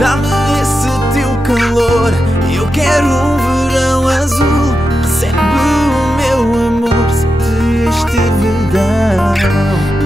Dá-me esse teu calor. Eu quero um verão azul. Recebe o meu amor. Sente este verão.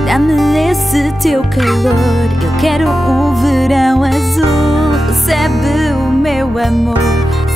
Dá-me esse teu calor. Eu quero um verão azul. Recebe o meu amor.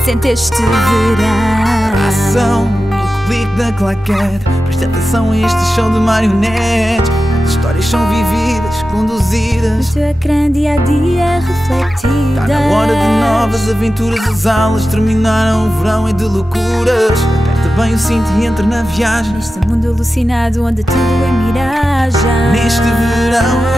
Sente este verão. Ação, o clique da claquete. Presta atenção a este show de marionetes. As histórias são vividas, conduzidas. No teu ecrã dia a dia refletida. Está na hora de novas aventuras. As aulas terminaram, o verão é de loucuras. Aperta bem o cinto e entra na viagem. Neste mundo alucinado onde tudo é miragem. Neste verão eu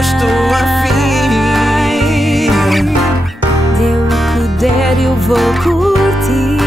estou afim. Dê o que der, eu vou curtir.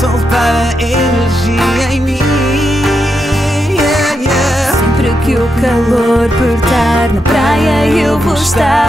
Soltar a energia em mim. Que o calor apertar na praia, eu vou estar.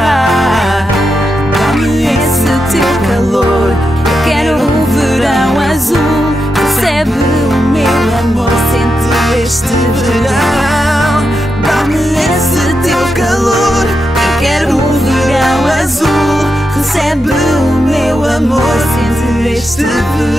Teu calor. Eu quero um verão azul. Recebe o meu amor. Sente este verão. Dá-me esse teu calor. Eu quero um verão azul. Recebe o meu amor. Sente este verão.